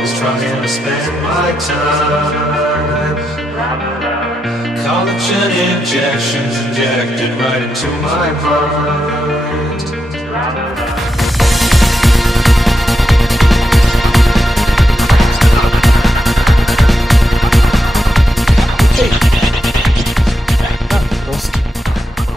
always trying to spend my time. Collagen injections injected right into my mind.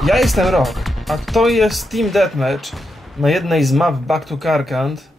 Ja jestem Rock, a to jest Team Deathmatch na jednej z map Back to Karkand.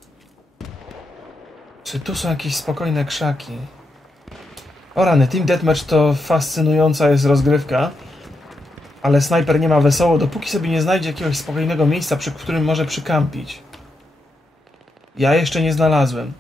Czy tu są jakieś spokojne krzaki? O rany, Team Deathmatch to fascynująca jest rozgrywka, ale snajper nie ma wesoło, dopóki sobie nie znajdzie jakiegoś spokojnego miejsca, przy którym może przykampić. Ja jeszcze nie znalazłem.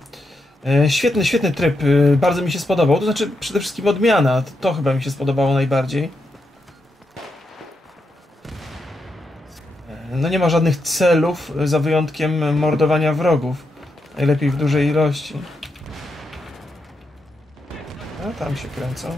E, Świetny, świetny tryb, e, bardzo mi się spodobał. To znaczy, przede wszystkim odmiana, to, to chyba mi się spodobało najbardziej. No nie ma żadnych celów, za wyjątkiem mordowania wrogów. Najlepiej w dużej ilości. A tam się kręcą.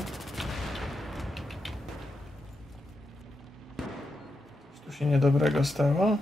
Tu się niedobrego stało.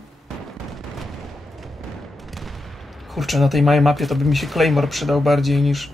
Kurczę, na tej małej mapie to by mi się Claymore przydał bardziej niż...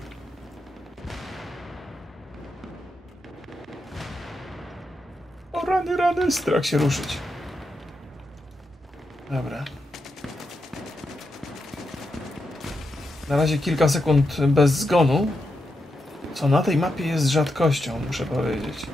O rany, rany, strach się ruszyć. Dobra. Na razie kilka sekund bez zgonu. Co na tej mapie jest rzadkością, muszę powiedzieć.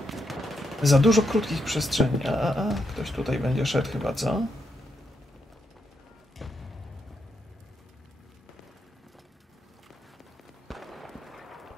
Za dużo krótkich przestrzeni. A, a, a, ktoś tutaj będzie szedł chyba, co?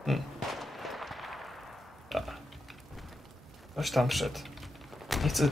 Hmm. Ktoś tam wszedł. Nie chcę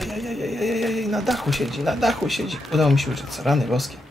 Ejejejejejej, na dachu siedzi, na dachu siedzi. Udało mi się uciec, rany boskie.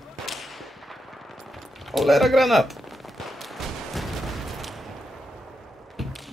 Cholera, granat!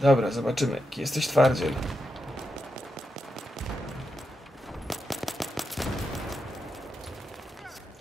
Dobra, zobaczymy, jesteś twardziel.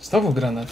Znowu granat.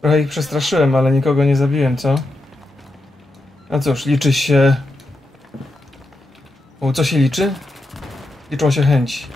Trochę ich przestraszyłem, ale nikogo nie zabiłem, co? A cóż, liczy się... O, co się liczy? Liczą się chęci.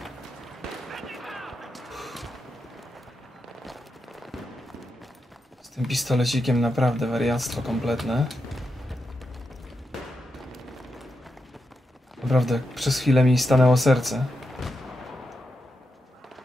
Z tym pistolecikiem naprawdę wariactwo kompletne. Naprawdę, przez chwilę mi stanęło serce.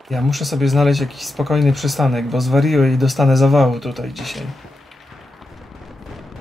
Ja muszę sobie znaleźć jakiś spokojny przystanek, bo zwariuję i dostanę zawału tutaj dzisiaj.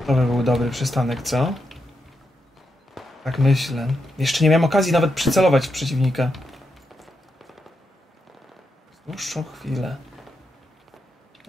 To by był dobry przystanek, co? Tak myślę. Jeszcze nie miałem okazji nawet przycelować w przeciwnika. Dłuższą chwilę.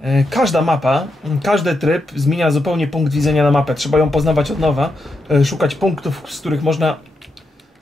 E, Każda mapa, każdy tryb zmienia zupełnie punkt widzenia na mapę. Trzeba ją poznawać od nowa, e, szukać punktów, z których można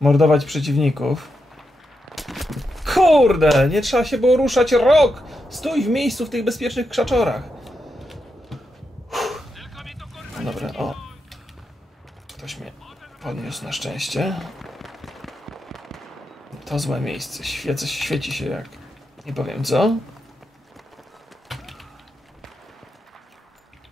mordować przeciwników. Kurde, nie trzeba się było ruszać rok! Stój w miejscu w tych bezpiecznych krzaczorach. Uff. Dobra, o. Ktoś mnie podniósł na szczęście. To złe miejsce. Świece, świeci się jak... Nie powiem co.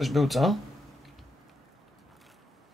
Ktoś był, co?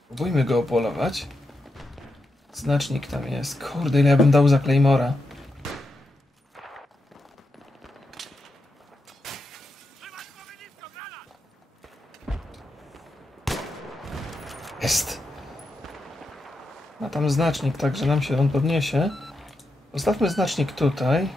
Próbujmy go opolować. Znacznik tam jest. Kurde, ile ja bym dał za Claymora. Jest. Ma tam znacznik, także nam się on podniesie. Postawmy znacznik tutaj.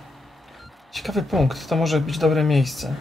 Ciekawy punkt, to może być dobre miejsce.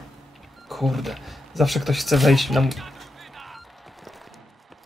Kurde, zawsze ktoś chce wejść na...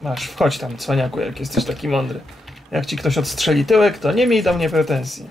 Masz, wchodź tam, cwaniaku, jak jesteś taki mądry. Jak ci ktoś odstrzeli tyłek, to nie miej do mnie pretensji.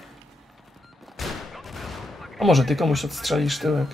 A może ty komuś odstrzelisz tyłek?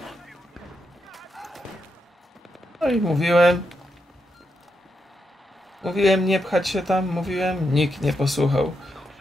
No i mówiłem. Mówiłem nie pchać się tam, mówiłem. Nikt nie posłuchał.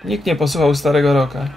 Nikt nie posłuchał starego roka.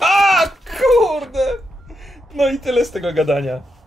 A kurde! No i tyle z tego gadania.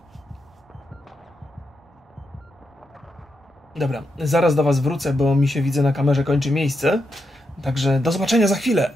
Dobra, zaraz do was wrócę, bo mi się widzę na kamerze kończy miejsce. Także do zobaczenia za chwilę.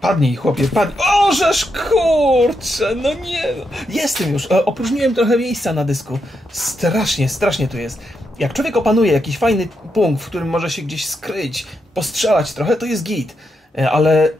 Padnij, chłopie, padnij. O, żeż kurczę, no nie. Jestem już, opróżniłem trochę miejsca na dysku. Strasznie, strasznie tu jest. Jak człowiek opanuje jakiś fajny punkt, w którym może się gdzieś skryć, postrzelać trochę, to jest git. E, Ale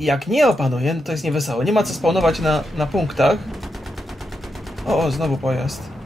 jak nie opanuje, no to jest niewesoło. Nie ma co spawnować na, na punktach. O, znowu pojazd.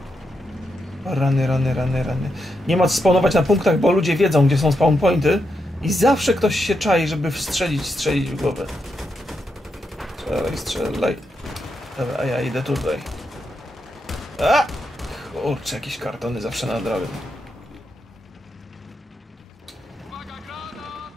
Rany, rany, rany, rany. Nie ma co spawnować na punktach, bo ludzie wiedzą, gdzie są spawn pointy. I zawsze ktoś się czai, żeby strzelić, strzelić w głowę. Strzelaj, strzelaj. Dobra, a ja idę tutaj. A! Kurczę, jakieś kartony zawsze na drogę.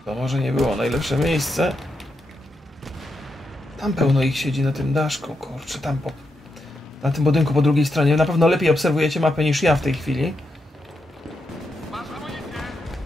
To może nie było najlepsze miejsce. Tam pełno ich siedzi na tym daszku, kurczę, tam po... Na tym budynku po drugiej stronie. Na pewno lepiej obserwujecie mapę niż ja w tej chwili.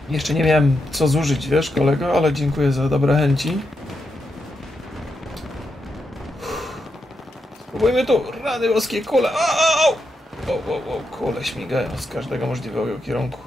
Jeszcze nie miałem co zużyć, wiesz, kolego, ale dziękuję za dobre chęci. Spróbujmy tu, rany boskie, kule. Au, au, au! Kule śmigają z każdego możliwego kierunku.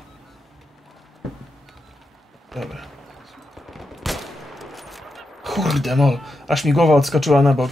Dobra. Kurde mol, aż mi głowa odskoczyła na bok.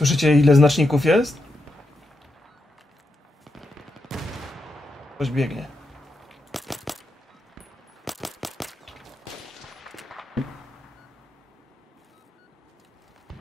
Słyszycie ile znaczników jest? Ktoś biegnie.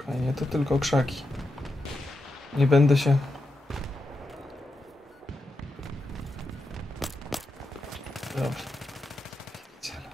Fajnie, to tylko krzaki. Nie będę się... Pierdziele.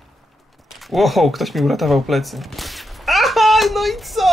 Wow, ktoś mi uratował plecy. Aha, no i co?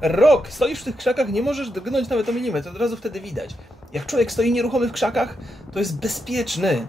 Rok, stoisz w tych krzakach, nie możesz drgnąć nawet o milimetr, od razu wtedy widać. Jak człowiek stoi nieruchomy w krzakach, to jest bezpieczny.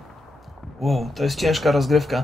Wow, to jest ciężka rozgrywka.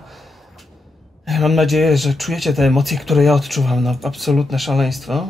Mam nadzieję, że czujecie te emocje, które ja odczuwam. No, absolutne szaleństwo.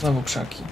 Znowu krzaki.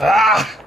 Ah!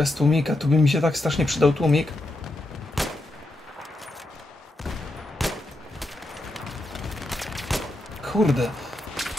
Bez tłumika, tu by mi się tak strasznie przydał tłumik. Kurde.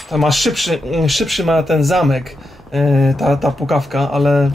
Ta ma szybszy, szybszy ma ten zamek, yy, ta, ta pukawka, ale...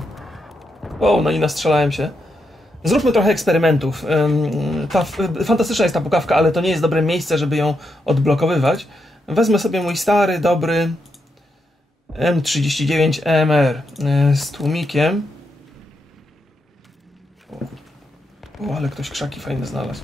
O, no i nastrzelałem się. Zróbmy trochę eksperymentów. Ym, Ta, fantastyczna jest ta pukawka, ale to nie jest dobre miejsce, żeby ją odblokowywać. Wezmę sobie mój stary, dobry M39 EMR z tłumikiem. O, ale ktoś krzaki fajne znalazł.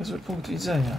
Niezły punkt widzenia.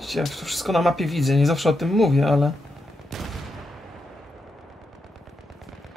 Widzicie, ja to wszystko na mapie widzę, nie zawsze o tym mówię, ale...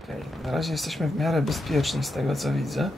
Okej, na razie jesteśmy w miarę bezpieczni z tego co widzę.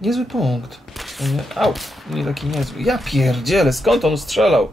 Niezły punkt. Nie... Au! Nie taki niezły. Ja pierdzielę, skąd on strzelał?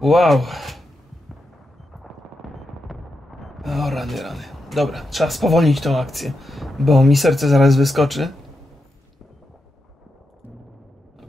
Wow. O, rany, rany. Dobra, trzeba spowolnić tą akcję, bo mi serce zaraz wyskoczy.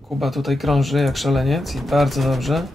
Kuba tutaj krąży jak szaleniec i bardzo dobrze.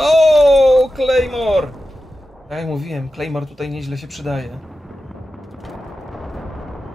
O, Claymore! Tak jak mówiłem, Claymore tutaj nieźle się przydaje.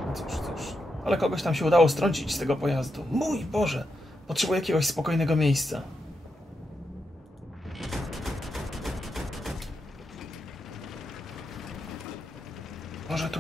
No Cóż, cóż. Ale kogoś tam się udało strącić z tego pojazdu. Mój Boże! Potrzebuję jakiegoś spokojnego miejsca. Może tu.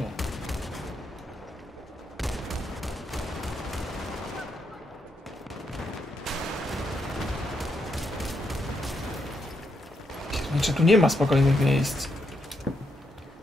Znaczy, tu nie ma spokojnych miejsc.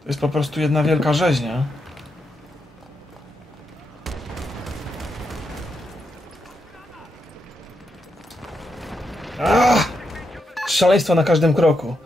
To jest po prostu jedna wielka rzeźnia. Ah! Szaleństwo na każdym kroku.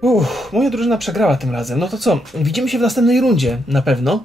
Uff, moja drużyna przegrała tym razem. No to co? Widzimy się w następnej rundzie, na pewno.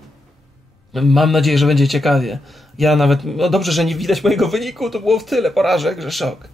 Mam nadzieję, że będzie ciekawie. Ja nawet. No dobrze, że nie widać mojego wyniku, to było w tyle porażek, że szok.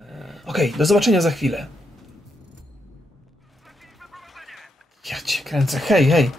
E, Okej, do zobaczenia za chwilę. Ja cię kręcę. Hej, hej.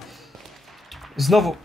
Znowu.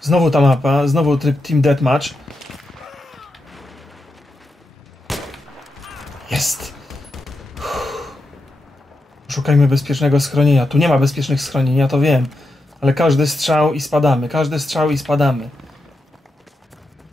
Znowu ta mapa, znowu tryb Team Deathmatch. Jest. Uff. Szukajmy bezpiecznego schronienia. Tu nie ma bezpiecznych schronień, ja to wiem. Ale każdy strzał i spadamy. Każdy strzał i spadamy.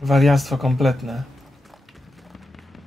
Wariactwo kompletne.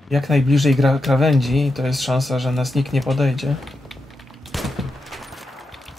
Jak najbliżej gra krawędzi, to jest szansa, że nas nikt nie podejdzie.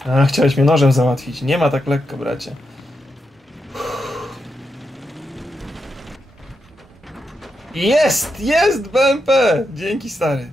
A, chciałeś mnie nożem załatwić. Nie ma tak lekko, bracie. Jest! Jest BMP! Dzięki, stary.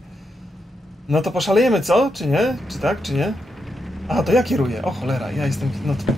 No to poszalejemy, co? Czy nie? Czy tak, czy nie? A, to ja kieruję. O cholera, ja jestem... No to...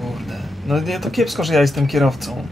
Kurde. No nie, to kiepsko, że ja jestem kierowcą.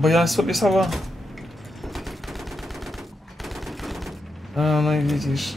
Bo ja sobie sama... A, no i widzisz.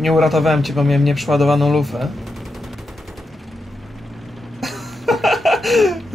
Nie uratowałem cię, bo miałem nieprzeładowaną lufę.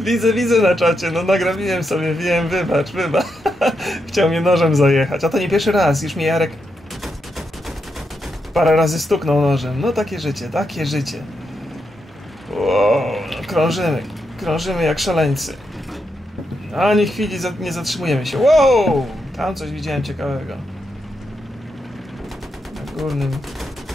widzę, widzę na czacie, no nagrabiłem sobie, wiem, wybacz, wybacz. Chciał mnie nożem zajechać, a to nie pierwszy raz, już mnie Jarek parę razy stuknął nożem. No takie życie, takie życie. Wow, no krążymy, krążymy jak szaleńcy. Ani chwili nie zatrzymujemy się. Wow! Tam coś widziałem ciekawego. Na górnym.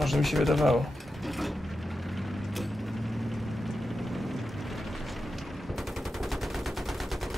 Może mi się wydawało.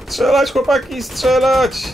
Strzelać, chłopaki, strzelać!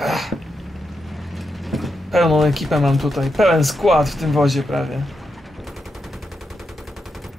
Ach. Pełną ekipę mam tutaj, pełen skład w tym wozie prawie.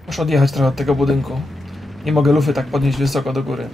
Muszę odjechać trochę od tego budynku. Nie mogę lufy tak podnieść wysoko do góry.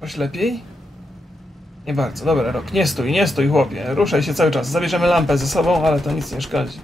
Coś lepiej? Nie bardzo. Dobra, rok. Nie stój, nie stój, chłopie. Ruszaj się cały czas. Zabierzemy lampę ze sobą, ale to nic nie szkodzi.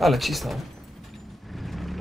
Ale cisną.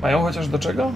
Mają chociaż do czego?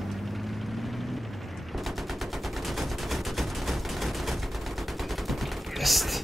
Jest.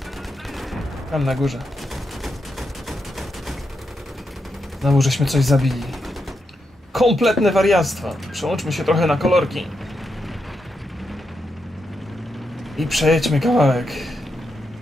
Tam na górze. Znowu żeśmy coś zabili. Kompletne wariactwo. Przełączmy się trochę na kolorki. I przejedźmy kawałek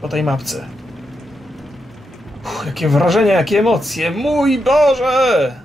po tej mapce. Uff, jakie wrażenia, jakie emocje! Mój Boże!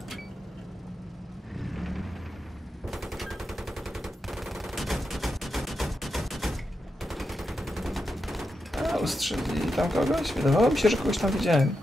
A, ustrzelili tam kogoś? Wydawało mi się, że kogoś tam widziałem.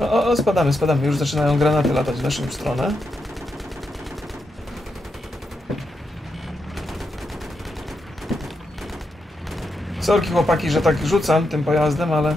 O, o, o, spadamy, spadamy. Już zaczynają granaty latać w naszą stronę. Sorki chłopaki, że tak rzucam tym pojazdem, ale...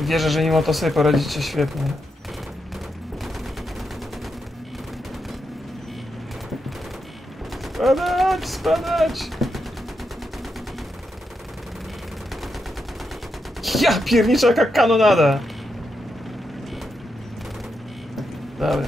Wierzę, że mimo to sobie poradzicie świetnie. Spadać! Ja pierniczę jaka kanonada! Dobra.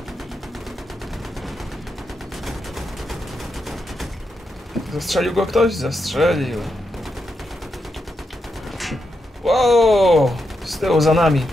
Zastrzelił go ktoś? Zastrzelił. Wow! Z tyłu za nami.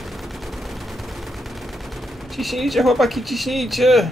Ciśnijcie, chłopaki, ciśnijcie!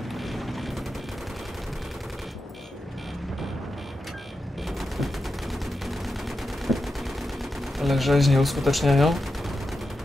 Ale rzeźnie uskuteczniają.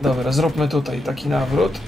Dobra, zróbmy tutaj taki nawrót.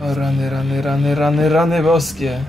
Rany, rany, rany, rany, rany boskie.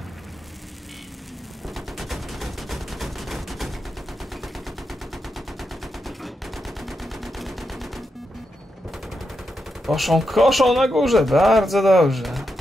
Koszą, koszą na górze, bardzo dobrze.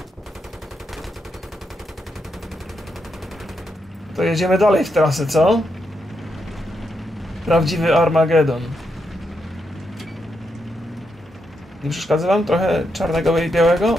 To jedziemy dalej w trasę, co? Prawdziwy Armagedon. Nie przeszkadza wam trochę czarnego i białego?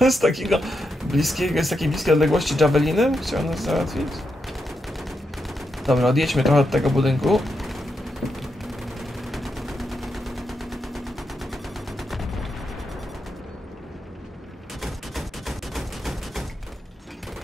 z takiego bliskiego, z takiej bliskiej odległości Javelinem chciał nas załatwić. Dobra, odjedźmy trochę od tego budynku.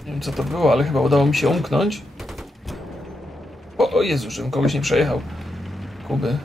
Nie wiem co to było, ale chyba udało mi się umknąć. O, o Jezu, żebym kogoś nie przejechał. Kuby.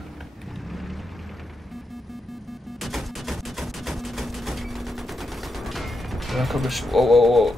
Na kogoś. Wow, wow.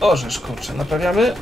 O, żeż kurczę, naprawiamy.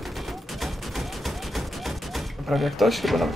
Naprawia ktoś? Chyba nam.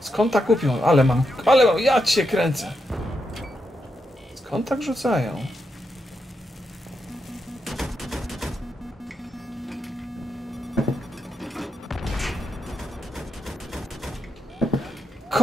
Skąd tak kupią? Ale mam, ale mam, ja cię kręcę. Skąd tak rzucają?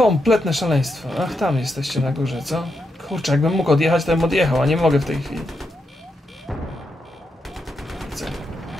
Kompletne szaleństwo. Ach, tam jesteście na górze, co? Kurczę, jakbym mógł odjechać, to bym odjechał, a nie mogę w tej chwili. Widzę.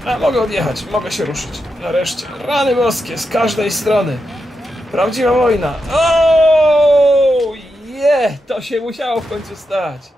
A, mogę odjechać, mogę się ruszyć. Nareszcie. Rany boskie, z każdej strony. Prawdziwa wojna. O, je! To się musiało w końcu stać.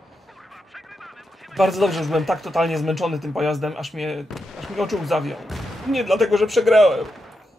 Bardzo dobrze, że byłem tak totalnie zmęczony tym pojazdem, aż mnie, aż mi oczu zawiał. Nie dlatego, że przegrałem.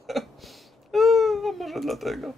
A może dlatego.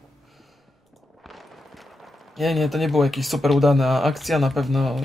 Nie, nie, to nie było jakieś super udana akcja. Na pewno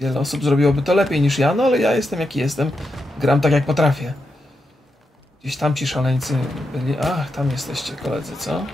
wiele osób zrobiłoby to lepiej niż ja, no ale ja jestem jaki jestem. Gram tak jak potrafię. Gdzieś tam ci szaleńcy byli. Ach, tam jesteście koledzy, co?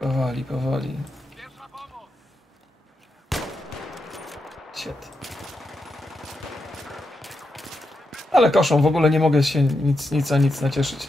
Powoli, powoli. Ciet. Ale koszą, w ogóle nie mogę się nic, nic a nic nacieszyć.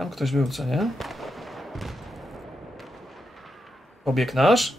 Tam ktoś był, co nie? Pobieg nasz.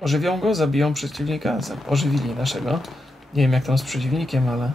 Ożywią go, zabiją przeciwnika. Ożywili naszego. Nie wiem jak tam z przeciwnikiem, ale...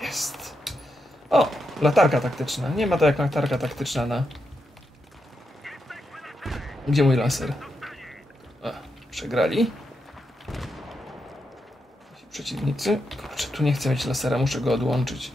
Jest. O! Latarka taktyczna. Nie ma to jak latarka taktyczna na... Gdzie mój laser? A, przegrali. Przeciwnicy. Tu nie chcę mieć lasera, muszę go odłączyć.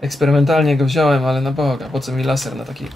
Eksperymentalnie go wziąłem, ale na Boga, po co mi laser na taki...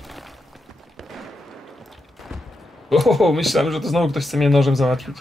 O, myślałem, że to znowu ktoś chce mnie nożem załatwić.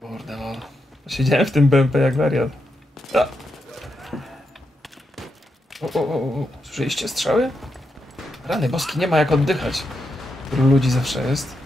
Kurde. Siedziałem w tym BMP jak wariat. A. O, o, o. Słyszeliście strzały? Rany boski, nie ma jak oddychać. Ludzi zawsze jest.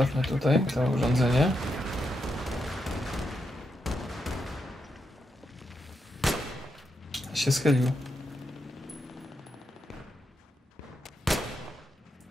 Zostawmy tutaj to urządzenie. Się schylił.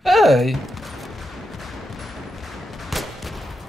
Ej!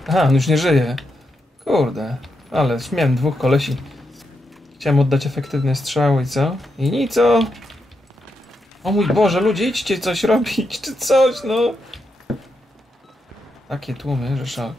Aha, on już nie żyje. Kurde. Ale miałem dwóch kolesi. Chciałem oddać efektywne strzały i co? I nic co? O mój Boże, ludzie, idźcie coś robić, czy coś, no. Takie tłumy, że szok.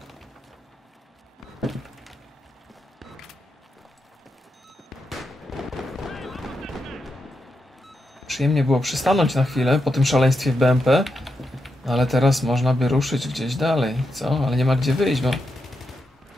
Przyjemnie było przystanąć na chwilę po tym szaleństwie w BMP, no ale teraz można by ruszyć gdzieś dalej, co? Ale nie ma gdzie wyjść, bo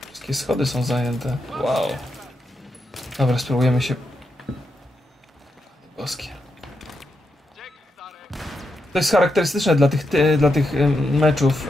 wszystkie schody są zajęte. Wow. Dobra, spróbujemy się... Boskie. To jest charakterystyczne dla tych, ty, dla tych meczów.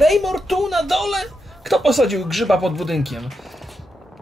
Claymore tu na dole? Kto posadził grzyba pod budynkiem?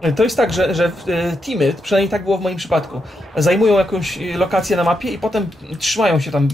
Y, To jest tak, że, że y, teamy, przynajmniej tak było w moim przypadku, zajmują jakąś y, lokację na mapie i potem trzymają się tam.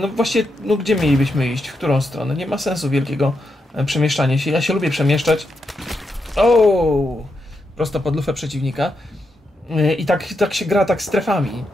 No właściwie, no gdzie mielibyśmy iść? W którą stronę? Nie ma sensu wielkiego e, przemieszczania się. Ja się lubię przemieszczać. O, Prosto pod lufę przeciwnika. I tak, tak się gra tak strefami.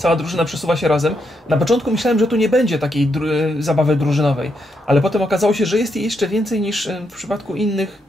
Cała drużyna przesuwa się razem. Na początku myślałem, że tu nie będzie takiej dru- zabawy drużynowej, ale potem okazało się, że jest jej jeszcze więcej niż y, w przypadku innych.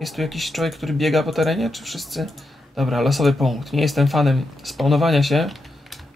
Jest tu jakiś człowiek, który biega po terenie, czy wszyscy? Dobra, losowy punkt. Nie jestem fanem spawnowania się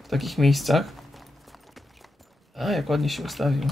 w takich miejscach. A, jak ładnie się ustawił.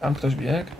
Tam ktoś biegł.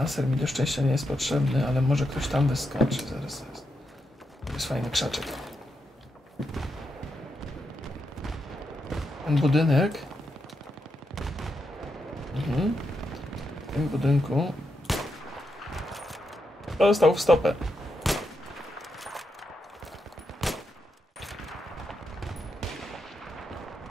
Laser mi do szczęścia nie jest potrzebny, ale może ktoś tam wyskoczy. Zaraz. To jest fajny krzaczek. Ten budynek. Mhm. W tym budynku. Dostał w stopę.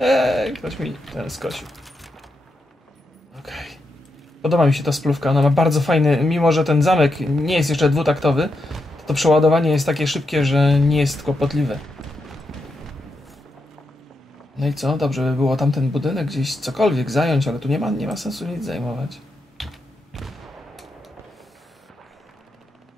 Ej, ktoś mi ten skosił. Podoba mi się ta splówka, ona ma bardzo fajny, mimo że ten zamek nie jest jeszcze dwutaktowy, to, to przeładowanie jest takie szybkie, że nie jest kłopotliwe. No i co? Dobrze by było tamten budynek gdzieś cokolwiek zająć, ale tu nie ma, nie ma sensu nic zajmować.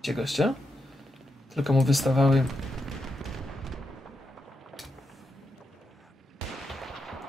Gdzie gościa? Tylko mu wystawały...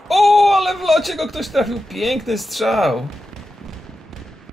O, ale w locie go ktoś trafił. Piękny strzał.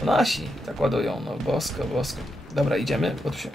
Nasi tak ładują, no bosko, bosko. Dobra, idziemy, bo tu się...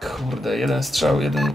Kurde, jeden strzał, jeden...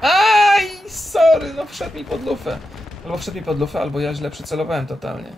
Aj, sorry, no wszedł mi pod lufę. Albo wszedł mi pod lufę, albo ja źle przycelowałem totalnie.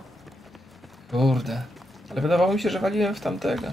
Kurde. Ale wydawało mi się, że waliłem w tamtego.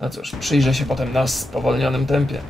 No cóż, przyjrzę się potem na spowolnionym tempie.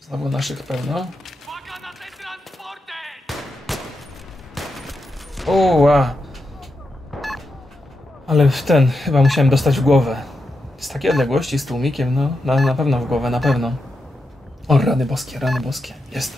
Znowu naszych pełno. Uła. Ale w ten, chyba musiałem dostać w głowę. Z takiej odległości, z tłumikiem, no, na, na pewno w głowę, na pewno. O, rany boskie, rany boskie. Jest.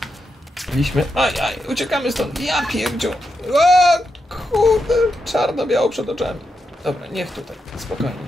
Byliśmy. Aj, aj, uciekamy stąd. Ja pierdziu. O, kurde, czarno-biało przed oczami. Dobra, niech tutaj, spokojnie.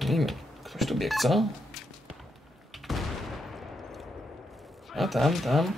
Zmienimy. Ktoś tu biegł, co? A tam, tam.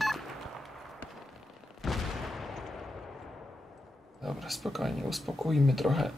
Dobra, spokojnie, uspokójmy trochę.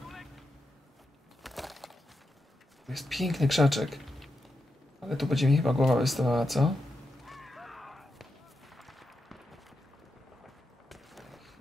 To jest piękny krzaczek. Ale tu będzie mi chyba głowa wystawała, co?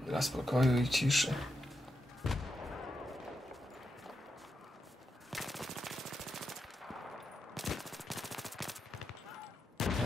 Chwila spokoju i ciszy.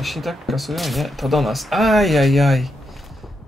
Jeśli tak kasują? Nie, to do nas. Ajajaj.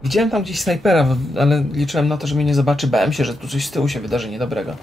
Widziałem tam gdzieś snajpera, ale liczyłem na to, że mnie nie zobaczy. Bałem się, że tu coś z tyłu się wydarzy niedobrego.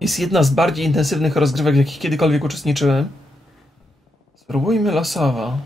Jest jedna z bardziej intensywnych rozgrywek, w jakich kiedykolwiek uczestniczyłem. Spróbujmy losowo.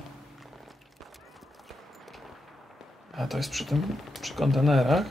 A to jest przy tym, przy kontenerach.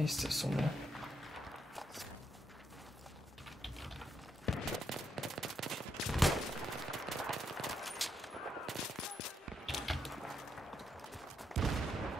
Miejsce w sumie.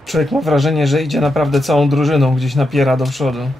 Człowiek ma wrażenie, że idzie naprawdę całą drużyną, gdzieś napiera do przodu.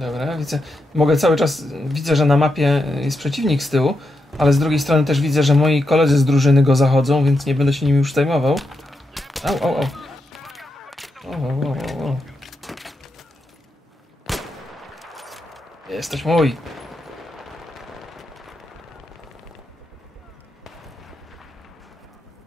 Dobra, widzę. Mogę cały czas. Widzę, że na mapie jest przeciwnik z tyłu, ale z drugiej strony też widzę, że moi koledzy z drużyny go zachodzą, więc nie będę się nim już zajmował. Au, au, au. O, o, o, o. Jesteś mój.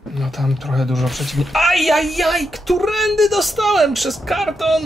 No tam trochę dużo przeciwników. Ajajaj, którędy dostałem przez karton?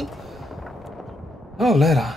O, lera.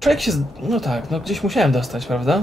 Człowiek się... z- No tak, no gdzieś musiałem dostać, prawda?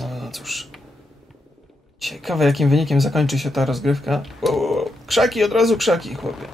No, no cóż. Ciekawe, jakim wynikiem zakończy się ta rozgrywka. Krzaki, od razu krzaki, chłopie.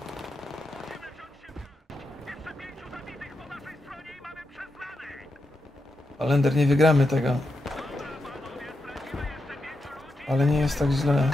Holender, nie wygramy tego. Ale nie jest tak źle.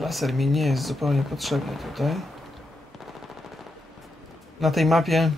Laser mi nie jest zupełnie potrzebny tutaj. Na tej mapie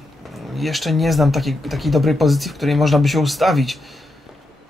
jeszcze nie znam takiej, takiej dobrej pozycji, w której można by się ustawić.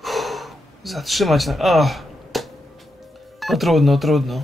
Uff, zatrzymać na... Oh. No trudno, trudno.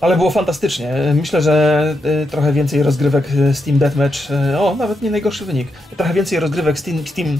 Ale było fantastycznie. Myślę, że y, trochę więcej rozgrywek y, Steam Deathmatch. y, O, nawet nie najgorszy wynik. Trochę więcej rozgrywek Steam, Steam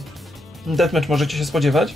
Deathmatch możecie się spodziewać,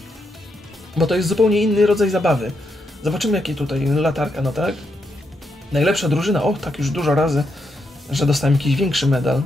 bo to jest zupełnie inny rodzaj zabawy. Zobaczymy, jaki tutaj latarka, no tak? Najlepsza drużyna. O, tak już dużo razy, że dostałem jakiś większy medal.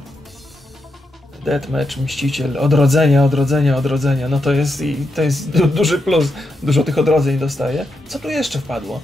Deathmatch, Mściciel, odrodzenia, odrodzenia, odrodzenia. No to jest, to jest du- duży plus. Dużo tych odrodzeń dostaję. Co tu jeszcze wpadło?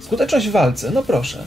Skuteczność w walce, no proszę.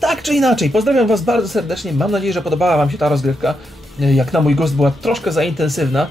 Tak czy inaczej, pozdrawiam Was bardzo serdecznie. Mam nadzieję, że podobała Wam się ta rozgrywka. E, Jak na mój gust była troszkę za intensywna,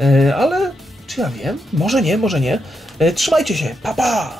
e, ale czy ja wiem? Może nie, może nie. E, Trzymajcie się, pa pa!